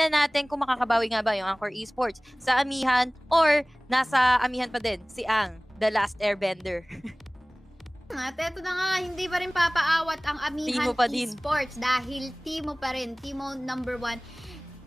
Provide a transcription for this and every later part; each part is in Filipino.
tingnan natin kung makakabawi nga ba yung Anchor Esports sa Amihan or nasa Amihan pa din si Ang, the last airbender. At eto na nga, hindi pa rin papaawat ang Amihan Timo pa din. Esports dahil Timo pa rin, Timo number one.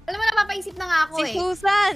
Alam mo, napapaisip na nga ako si eh. Susan!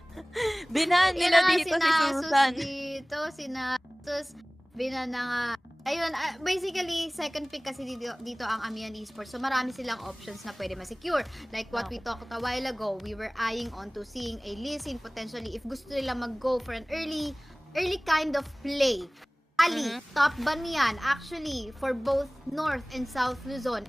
Binan nila dito si Susan. dito, sinasus, bina na nga. Ayun, ah, basically, second pick kasi dito, dito ang Amihan Esports. So, marami silang options na pwede ma-secure. Like what we talked a while ago, we were eyeing on to seeing a Lee potentially if gusto nila mag-go for an early, early kind of play. Ali, Mhm. top ban yan, actually, for both North and South Luzon.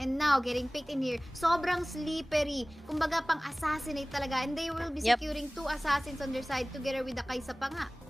And now, getting picked in here, sobrang slippery. Kumbaga, pang-assassinate talaga. And they will be Yep. securing two assassins on their side together with the Kaisa pa nga.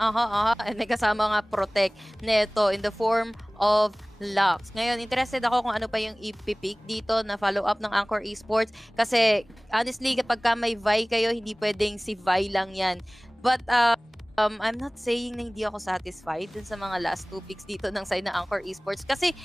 Aha, aha. And may kasama nga protect neto in the form of Lux. Ngayon, interested ako kung ano pa yung ipipick dito na follow-up ng Anchor Esports. Kasi, honestly, kapag ka may Vi kayo, hindi pwedeng si Vi lang yan. But, uh, um, I'm not saying na hindi ako satisfied dun sa mga last two picks dito ng side ng Anchor Esports. Kasi,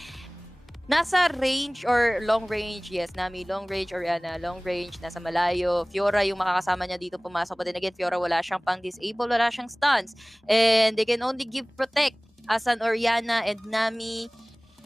nasa range or long range, yes, Nami, long range, Oriana, long range, nasa malayo. Fiora yung makakasama niya dito pumasok. But then again, Fiora wala siyang pang disable, wala siyang stuns. And they can only give protect as an Oriana and Nami.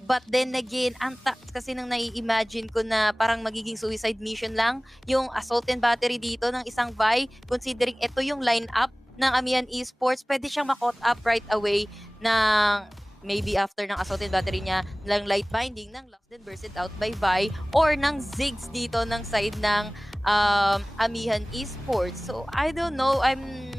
But then again, ang tax kasi nang nai-imagine ko na parang magiging suicide mission lang yung assault and battery dito ng isang Vi. Considering ito yung line-up ng Amihan Esports, pwede siyang makot up right away ng maybe after ng assault and battery niya ng light binding ng Lux then burst it out by Vi or ng Ziggs dito ng side ng um, Amihan Esports. So, I don't know. I'm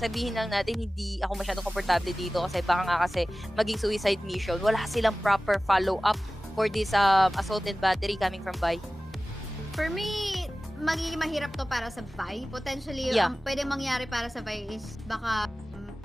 sabihin lang natin hindi ako masyadong komportable dito kasi baka nga kasi maging suicide mission. Wala silang proper follow-up for this um, assault and battery coming from Vi. For me, magiging mahirap to para sa Vi. Potentially, Yeah. ang pwedeng mangyari para sa Vi is baka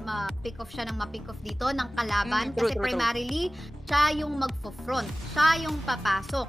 ma-pick off siya ng ma-pick off dito ng kalaban. Mm, true, kasi true, true. primarily, siya yung magfo-front. Siya yung papasok.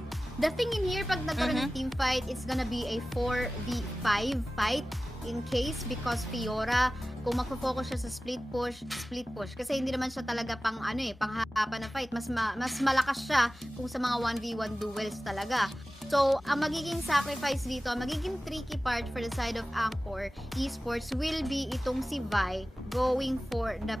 The thing in here, pag nagkaroon ng team fight, it's gonna be a 4v5 fight in case because Fiora, kung magfo-focus siya sa split push, split push. Kasi hindi naman siya talaga pang ano eh, panghahaba na fight. Mas ma- mas malakas siya kung sa mga 1v1 duels talaga. So, ang magiging sacrifice dito, ang magiging tricky part for the side of Anchor Esports will be itong si Vi going for the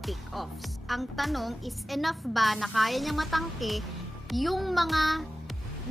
pick-offs. Ang tanong is enough ba na kaya niyang matangke yung mga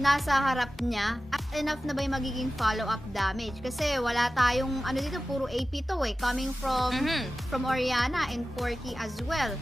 nasa harap niya at enough na ba yung magiging follow-up damage? Kasi wala tayong, ano dito, puro AP to eh, coming from Mhm. from Oriana and Porky as well.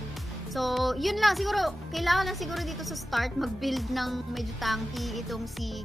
So, yun lang. Siguro, kailangan lang siguro dito sa start mag-build ng medyo tanky itong si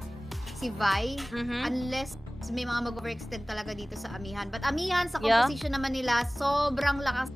si Vi. Mhm. Unless may mga mag-overextend talaga dito sa Amihan. But Amihan, sa Yeah. composition naman nila, sobrang lakas.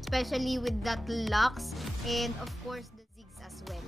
Especially with that Lux and of course the Ziggs as well.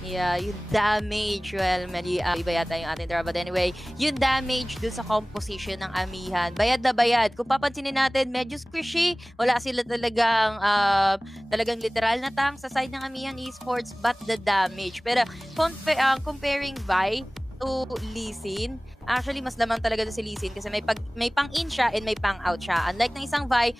Yeah, yung damage, well, mali, uh, iba yata yung ating drama. But anyway, yung damage dun sa composition ng amihan, bayad na bayad. Kung papansinin natin, medyo squishy. Wala sila talagang, uh, talagang literal na tank sa side ng amihan esports, but the damage. Pero, compa- uh, comparing Vi to Lee Sin, actually, mas lamang talaga doon si Lee Sin kasi may, pag, may pang-in siya and may pang-out siya. Unlike ng isang Vi,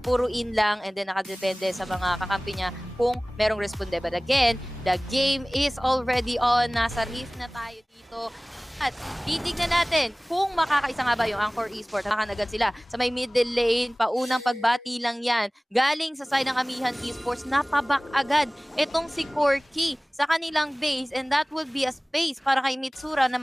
puro in lang and then nakadepende sa mga kakampi niya kung merong responde. But again, the game is already on. Nasa risk na tayo dito. At titignan natin kung makakaisa nga ba yung Anchor Esports. Makanagan sila sa may middle lane. Paunang pagbati lang yan. Galing sa side ng Amihan Esports, napabak agad itong si Corky sa kanilang base. And that would be a space para kay Mitsura na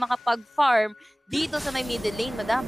makapag-farm dito sa may middle lane, madam.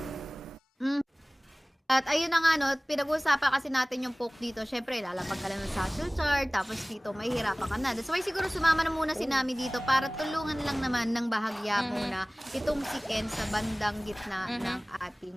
At ayun na nga no, pinag-uusapan kasi natin yung poke dito. Syempre, lalapag ka lang ng social chart, tapos dito may hirapan ka na. That's why siguro sumama na muna si Nami dito para tulungan lang naman ng bahagya Mhm. muna itong si Ken sa bandang gitna Mhm. ng ating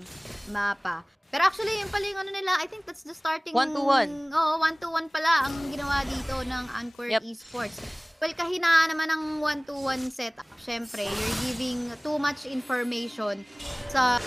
mapa. Pero actually, yung pala yung ano nila, I think that's the starting... One to one. Oo, one to one pala ang ginawa dito ng Anchor Yep. Esports. Well, kahinaan naman ng one to one setup. Syempre, you're giving too much information sa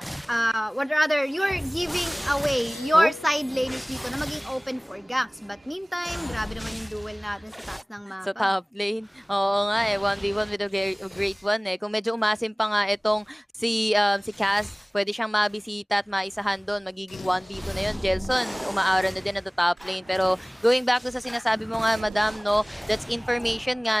uh, what rather, you're giving away your side laners dito na maging open for ganks. But meantime, grabe naman yung duel natin sa taas ng mapa. Sa top lane. Oo nga eh, 1v1 with a great one eh. Kung medyo umasim pa nga itong si um, si Cass, pwede siyang mabisita at maisahan doon. Magiging 1v2 na yun. Jelson, umaara na din at the top lane. Pero going back to sa sinasabi mo nga, madam, no, that's information nga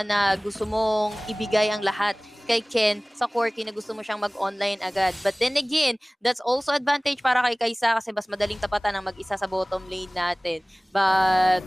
na gusto mong ibigay ang lahat kay Ken sa Corky na gusto mo siyang mag-online agad. But then again, that's also advantage para kay Kaisa kasi mas madaling tapatan ang mag-isa sa bottom lane natin. But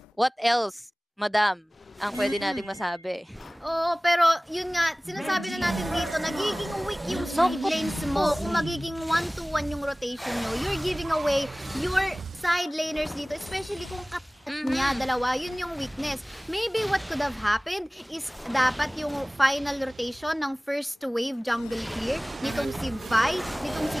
what else, madam, ang pwede nating masabi? Oo, pero yun nga, sinasabi na natin dito, nagiging weak yung Naku. lanes mo. Kung magiging one-to-one yung rotation nyo, you're giving away your side laners dito, especially kung kat Mhm. niya, dalawa, yun yung weakness. Maybe what could have happened is dapat yung final rotation ng first wave jungle clear nitong si Vi, nitong si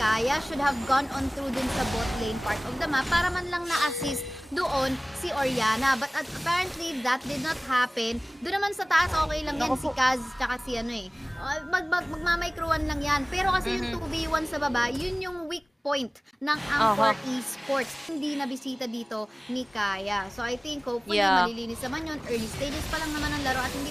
Kaya should have gone on through dun sa bot lane part of the map para man lang na-assist doon si Oriana. But at- apparently, that did not happen. Doon naman sa taas, okay lang yan. Si. Kaz, tsaka si ano eh. Uh, mag, mag, magmamicroan lang yan. Pero kasi yung Mhm. 2v1 sa baba, yun yung weak point ng Anchor Esports. Hindi nabisita dito ni Kaya. So I think hopefully Yeah. malilinis naman yun. Early stages pa lang naman ng laro at hindi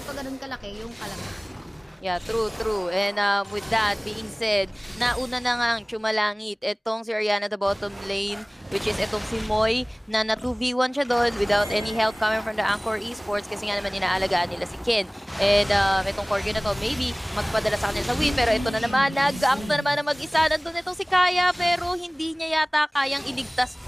pa ganun kalaki yung kalamang. Yeah, true, true. And um, with that being said, nauna na nga ang chumalangit itong si Ariana the bottom lane, which is itong si Moy, na na 2v1 siya doon without any help coming from the Anchor Esports kasi nga naman inaalagaan nila si Ken. And um, itong Corgi na to, maybe magpadala sa kanila sa win, pero ito na naman, nag-act na naman na mag-isa. Nandun itong si Kaya, pero hindi niya yata kayang iligtas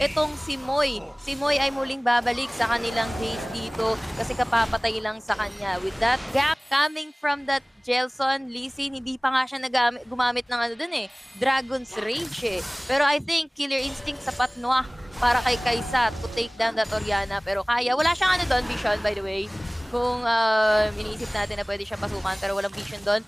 Itong si Moy. Si Moy ay muling babalik sa kanilang base dito kasi kapapatay lang sa kanya. With that gap coming from that Jelson, Lisin, hindi pa nga siya nagamit, gumamit ng ano dun eh, Dragon's Rage eh. Pero I think Killer Instinct sapat no ah, para kay Kaisa to take down that Oriana. Pero kaya, wala siyang ano doon, Vision by the way. Kung uh, iniisip natin na pwede siya pasukan pero walang vision doon,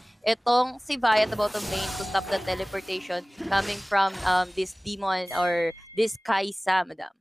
itong si Vi at the bottom lane to stop the teleportation coming from um, this demon or this Kaisa, madam.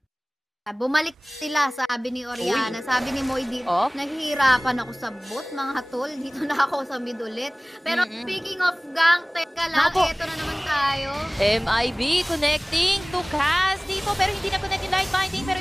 Ah, Bumalik sila, sabi ni Oriana. Sabi ni Moy dito, Oh? nahihirapan ako sa bot, mga tol. Dito na ako sa mid ulit. Pero Mm-mm. speaking of gang, teka lang, Nako. eto na naman tayo. MIB connecting to Kaz dito pero hindi na connect yung light binding pero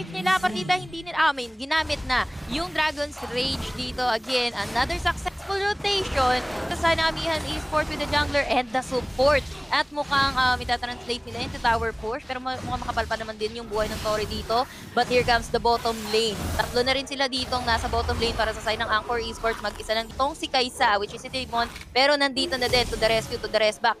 nila partida hindi nila I mean ginamit na yung Dragon's Rage dito again. Another successful rotation. Sa side ng Amihan Esports with the jungler and the support. At mukhang um, itatranslate nila into tower push pero mu- mukhang makapal pa naman din yung buhay ng Tori dito. But here comes the bottom lane. Tatlo na rin sila dito ang nasa bottom lane para sa side ng Anchor Esports. Mag-isa lang itong si Kaisa which is si Demon pero nandito na din to the rescue to the rest back.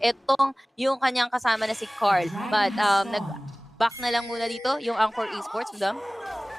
Itong yung kanyang kasama na si Carl. But um, nag-back na lang muna dito yung Anchor Esports, madam.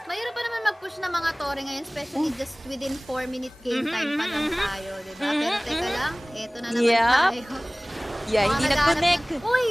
Mahirap pa naman mag-push ng mga tore ngayon, especially Oh. just within 4 minute game time pa lang Mhm, tayo, di ba? Pero teka mhm. lang, eto na naman Yep. tayo. Yeah, Mga hindi nag-connect. Uy!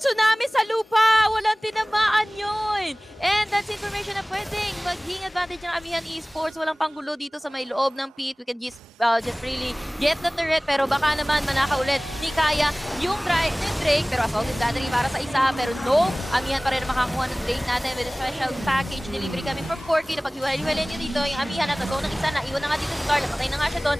Tsunami sa lupa! Walang tinamaan yun! And that's information na pwedeng maging advantage ng Amihan Esports. Walang panggulo dito sa may loob ng pit. We can just, uh, just really get the turret. Pero baka naman manaka ulit ni Kaya yung, dry, yung Drake. Pero assaulted battery para sa isa. Pero no, Amihan pa rin makakuha ng Drake natin with a special package delivery coming from Corky. Na paghiwalay-hiwalay niyo dito, yung Amihan at nag ng isa na. Iwan na nga dito si Carl. Patay na nga siya doon.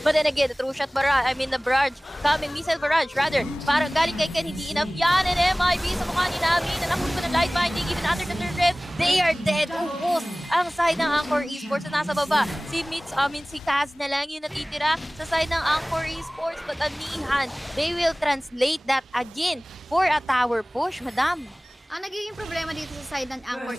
But then again, the true shot barrage, I mean the barrage, coming missile barrage rather. Parang galing kay Ken, hindi enough yan. And MIB sa mukha ni Nami na nahuli pa ng light binding even under the turret. They are dead. Ubus ang side ng Anchor Esports na nasa baba. Si Mitch, I mean si Kaz na lang yung natitira sa side ng Anchor Esports. But Amihan, they will translate that again for a tower push, madam. Ang nagiging problema dito sa side ng Anchor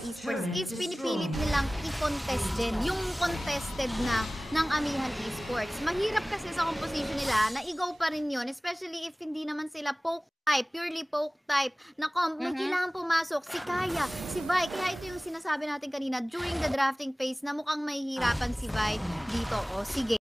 Esports is pinipilit nilang i-contest din yung contested na ng Amihan Esports. Mahirap kasi sa composition nila na i-go pa rin yun, especially if hindi naman sila poke type, purely poke type, na comp, may Mhm. kailangan pumasok si Kaya, si Vi. Kaya ito yung sinasabi natin kanina during the drafting phase na mukhang mahihirapan si Vi dito. O sige,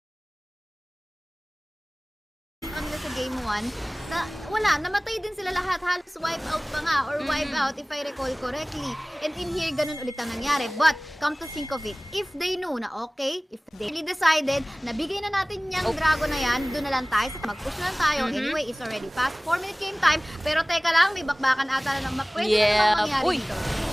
kanila sa game 1 na wala, namatay din sila lahat. Halos wipe out pa nga or wipe out if I recall correctly. And in here, ganun ulit ang nangyari. But, come to think of it, if they knew na okay, if they really decided na bigay na natin yung Oh. dragon na yan, doon na lang tayo, sa mag-push na lang tayo. Mhm. Anyway, it's already past 4 minute game time. Pero teka lang, may bakbakan ata na naman. Pwede Yeah. na Uy. dito.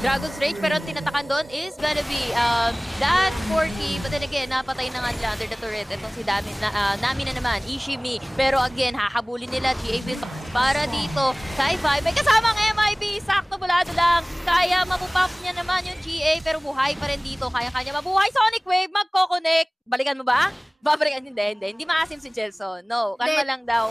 Dragon's Rage. Pero tinatakan doon is gonna be um, that Porky. But then again, napatay na nga nila under the turret. Itong si Dami na, ah, Nami na naman, Ishimi. Pero again, hahabulin nila GA Build para dito. Sci-Fi, may kasamang MIB. Sakto bulado lang. Kaya mapupop niya naman yung GA. Pero buhay pa rin dito. Kaya-kanya mabuhay. Sonic Wave, magko-connect. Balikan mo ba? Babalikan, hindi, hindi. Hindi maasim si Jelson. No, kalma lang daw.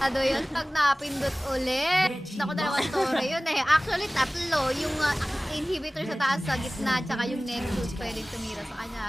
Ano yun? Pag napindot ulit. Naku, dalawang tore yun eh. Actually, tatlo. Yung uh, inhibitor sa taas, sa gitna, tsaka yung Nexus pwedeng tumira sa kanya.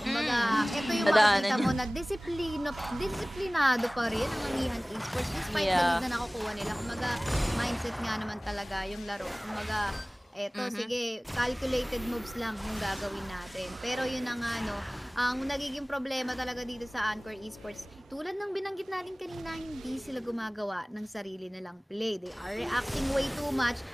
Kumbaga, ito yung Nadaanan makikita mo na disiplino, disiplinado pa rin ang Amihan Esports despite Yeah. the lead na nakukuha nila. Kumbaga, mindset nga naman talaga yung laro. Kumbaga, eto, Mhm. sige, calculated moves lang yung gagawin natin. Pero yun na nga, no, ang nagiging problema talaga dito sa Anchor Esports, tulad ng binanggit natin kanina, hindi sila gumagawa ng sarili nilang play. They are reacting way too much.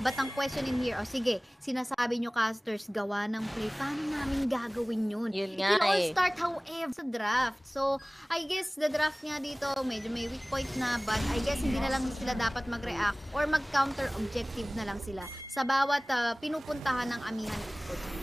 But ang question in here, o sige, sinasabi nyo casters, gawa ng play. Paano namin gagawin yun? Yun It nga will all eh. start however sa draft. So, I guess the draft nga dito, medyo may weak point na, but I guess hindi na lang sila dapat mag-react or mag-counter objective na lang sila sa bawat ah, pinupuntahan ng Amihan Esports.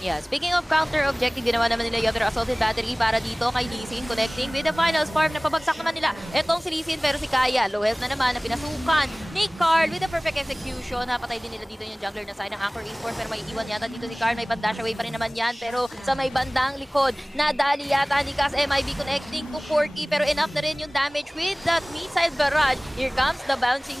Yeah, speaking of counter objective, ginawa naman nila yung other assaulted battery para dito kay Lee Sin connecting with the final spark na pabagsak naman nila. Etong si Lee Sin pero si Kaya, low health na naman na pinasukan ni Carl with the perfect execution. Napatay din nila dito yung jungler na side ng Anchor Esports pero may iwan yata dito si Carl. May bandash away pa rin naman yan pero sa may bandang likod, nadali yata ni Cas MIB connecting to Porky pero enough na rin yung damage with that missile barrage. Here comes the bouncing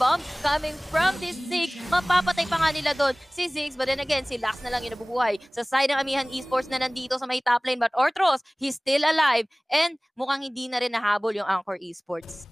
bomb coming from this Ziggs. Mapapatay pa nga nila doon si Ziggs but then again, si Lax na lang yung nabubuhay sa side ng Amihan Esports na nandito sa may top lane but Ortros, he's still alive and mukhang hindi na rin nahabol yung Anchor Esports.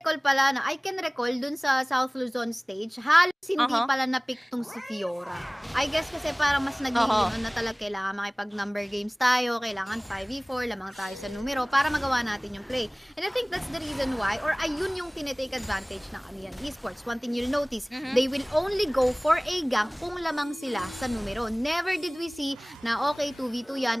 Recall pala na I can recall dun sa South Luzon stage, halos hindi Aha. pala na-pick tong si Fiora. I guess kasi parang mas naging Aha. ano na talaga kailangan makipag-number games tayo, kailangan 5v4, lamang tayo sa numero para magawa natin yung play. And I think that's the reason why, or ayun yung tinitake advantage ng Anian Esports. One thing you'll notice, Mhm. they will only go for a gank kung lamang sila sa numero. Never did we see na okay, 2v2 yan,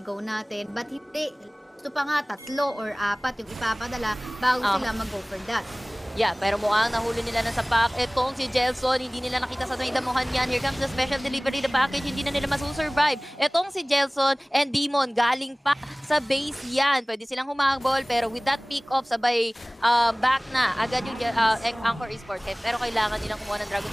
i-go natin. But hindi, gusto pa nga tatlo or apat yung ipapadala bago Ah. sila mag-go for that. Yeah, pero mukhang nahuli nila ng sapak. Etong si Jelson, hindi nila nakita sa may damuhan yan. Here comes the special delivery, the package, hindi na nila masusurvive. Etong si Jelson and Demon, galing pa sa base yan. Pwede silang humabol, pero with that pick-off, sabay uh, back na agad yung uh, Anchor Esports. Pero kailangan nilang kumuha ng Dragon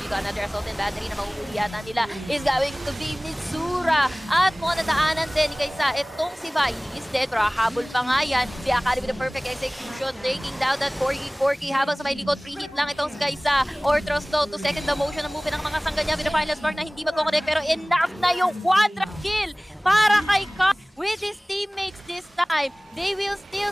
dito. Another assault and battery na mahuhuli yata nila is going to be Mitsura. At mukhang nadaanan din Kaysa. Etong si Vai is dead, pero habol pa nga yan. Si Akali with the perfect execution, taking down that Corky Corky habang sa may likod, preheat lang itong si Kaysa. Ortros though, to second the motion ng movement ng mga sangga niya final spark na hindi magkoconnect pero enough na yung quadra kill para kay Carl with his teammates this time. They will still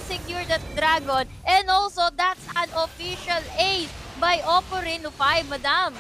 secure that dragon and also that's an official ace by Oporin 5, madam.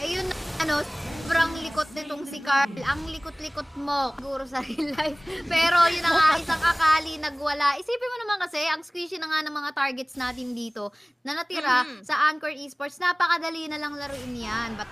Ayun, ano, sobrang likot nitong si Carl. Ang likot-likot mo, siguro sa real life. Pero yun na nga, isang akali nagwala. Isipin mo naman kasi, ang squishy na nga ng mga targets natin dito na natira Mhm. sa Anchor Esports, napakadali na lang laruin yan. But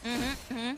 Mhm, mhm.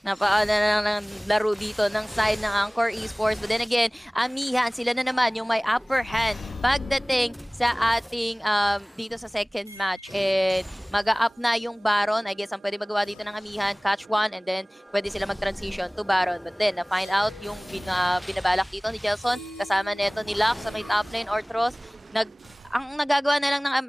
Napaano na lang ng laro dito ng side ng Anchor Esports. But then again, Amihan, sila na naman yung may upper hand pagdating sa ating um, dito sa second match. And mag-up na yung Baron. I guess ang pwede magawa dito ng Amihan, catch one, and then pwede sila mag-transition to Baron. But then, na-find out yung bin, uh, binabalak dito ni Jelson, kasama neto ni Lux sa may top lane, Ortros, nag ang nagagawa na lang ng um,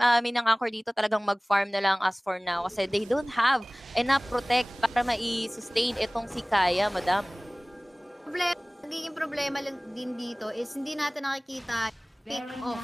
amin ng Anchor dito talagang mag-farm na lang as for now kasi they don't have enough protect para mai-sustain itong si Kaya, madam. problema, nagiging problema lang din dito is hindi natin nakikita pick off.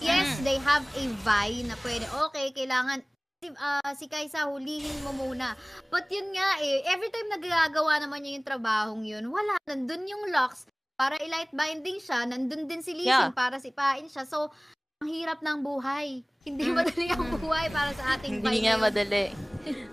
Yes, they have a Vi na pwede, okay, kailangan si, ah, si Kaisa, hulihin mo muna. But yun nga eh, every time nagagawa naman niya yung trabahong yun, wala, nandun yung locks para i-light binding siya, nandun din si Lee Yeah. Para sipain siya. So, ang hirap ng buhay. Hindi Mm. madali ang buhay para sa ating Hindi nga madali.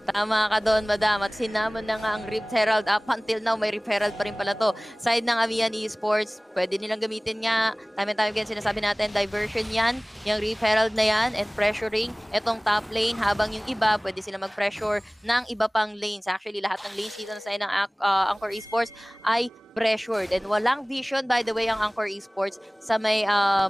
Tama ka doon, madam. At sinamon na nga ang Rift Herald. Up until now, may Rift Herald pa rin pala to. Side ng Amihan Esports, pwede nilang gamitin nga. Time and time again, sinasabi natin, diversion yan. Yung Rift Herald na yan and pressuring itong top lane habang yung iba, pwede sila mag-pressure ng iba pang lanes. Actually, lahat ng lanes dito na side ng uh, Anchor Esports ay pressured. And walang vision, by the way, ang Anchor Esports sa may uh,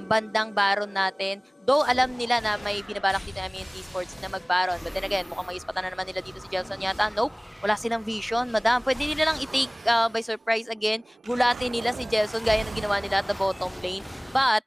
bandang baron natin. Though alam nila na may binabalak dito yung Amihan Esports na mag-baron. But then again, mukhang maispatan na naman nila dito si Jelson yata. Nope, wala silang vision, madam. Pwede nila lang i-take uh, by surprise again. Gulatin nila si Jelson gaya ng ginawa nila at the bottom lane. But,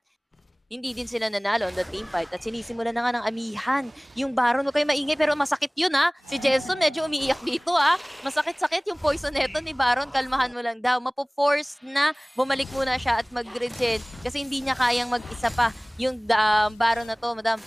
hindi din sila nanalo on the team fight at sinisimulan na nga ng amihan yung Baron. Huwag kayo maingay pero masakit yun ha. Si Jelson medyo umiiyak dito ha. Masakit-sakit yung poison neto ni Baron. Kalmahan mo lang daw. Mapo-force na bumalik muna siya at mag-regen kasi hindi niya kayang mag-isa pa yung um, Baron na to, madam.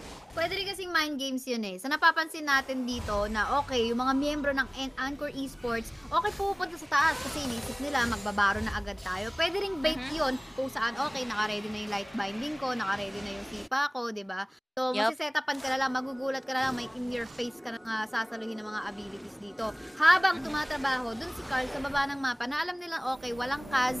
Pwede rin kasing mind games yun eh. So napapansin natin dito na okay, yung mga miyembro ng An- Anchor Esports, okay pupunta sa taas kasi inisip nila magbabaro na agad tayo. Pwede ring bait Mhm. yun kung saan okay, naka-ready na yung light binding ko, naka-ready na yung sipa ko, 'di ba? So, Yup. masisetapan ka na lang, magugulat ka na lang, may in your face ka na nga sasaluhin ng mga abilities dito. Habang tumatrabaho, dun si Carl sa baba ng mapa, na alam nila, okay, walang Kaz,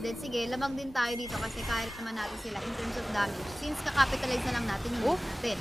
then sige, lamang din tayo dito kasi kahit naman natin sila in terms of damage. Since kakapitalize na lang natin yung Oh. natin.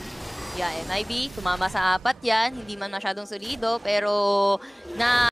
Yeah, MIB, tumama sa apat yan. Hindi man masyadong solido, pero na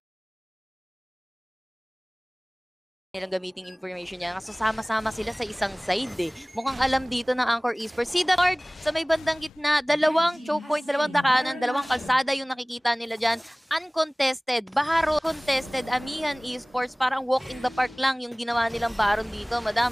nilang gamiting information yan. Kaso sama-sama sila sa isang side eh. Mukhang alam dito ng Anchor Esports. Si The Lord sa may bandang gitna, dalawang choke point, dalawang dakanan, dalawang kalsada yung nakikita nila dyan. Uncontested, Baharo contested, Amihan Esports. Parang walk in the park lang yung ginawa nilang Baron dito, madam.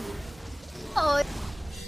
Oo.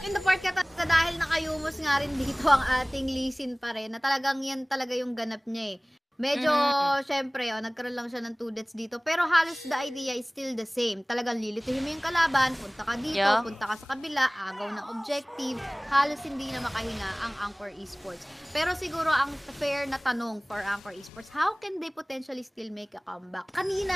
In the part ka talaga dahil nakayumos nga rin dito ang ating lisin pa rin na talagang yan talaga yung ganap niya eh. Medyo, Mhm. syempre, oh, nagkaroon lang siya ng two deaths dito. Pero halos the idea is still the same. Talagang lilituhin mo yung kalaban, punta ka dito, Yeah. punta ka sa kabila, agaw ng objective. Halos hindi na makahinga ang Anchor Esports. Pero siguro ang fair na tanong for Anchor Esports, how can they potentially still make a comeback? Kanina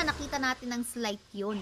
nakita natin ng slight yun.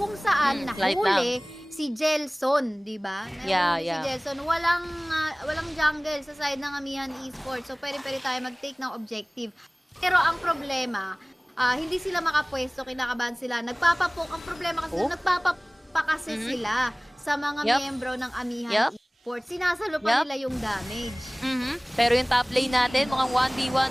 Kung saan slight nahuli si Jelson, di ba? Yeah, Nahuli yeah. Si Jelson, walang, ah, walang jungle sa side ng Amihan Esports. So, pwede-pwede tayo mag-take ng objective. Pero ang problema, ah, hindi sila makapwesto, kinakabahan sila. Nagpapapok. Ang problema kasi, Oh. nagpapapa kasi Mhm. sila sa mga Yup. miyembro ng Amihan Yup. Esports. Sinasalo pa Yup. nila yung damage. Mhm. Pero yung top lane natin, mukhang 1v1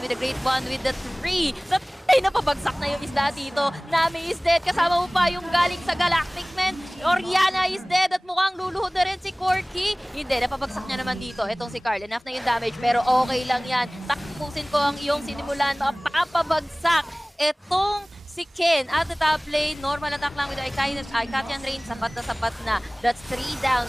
with a great one with the 3. Sa ay napabagsak na yung isda dito. Nami is dead. Kasama mo pa yung galing sa Galactic Man. Oriana is dead at mukhang luluhod na rin si Corky. Hindi, napabagsak niya naman dito. Itong si Carl. Enough na yung damage pero okay lang yan. Tapusin ko ang iyong sinimulan. Mapapabagsak. Itong si Ken at the top lane. Normal attack lang with Icatian Icatian Rain. Sapat na sapat na. That's 3 down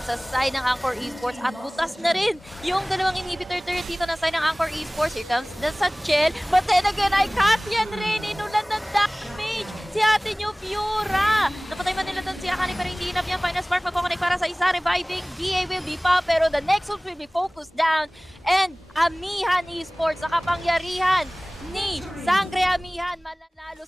sa side ng Anchor Esports. At butas na rin yung dalawang inhibitor turret dito na side ng Anchor Esports. Here comes the Satchel. But then again, Icatian Rain. Inulan ng damage si ate nyo Fiora. Napatay man nila doon si Akane pero hindi enough yung final spark magkoconnect para sa isa. Reviving BA will be pa pero the next one will be focused down. And Amihan Esports sa kapangyarihan ni Sangre Amihan. Mananalo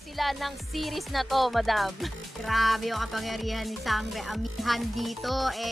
sila ng series na to, madam. Grabe yung kapangyarihan ni Sangre Amihan dito. Eh,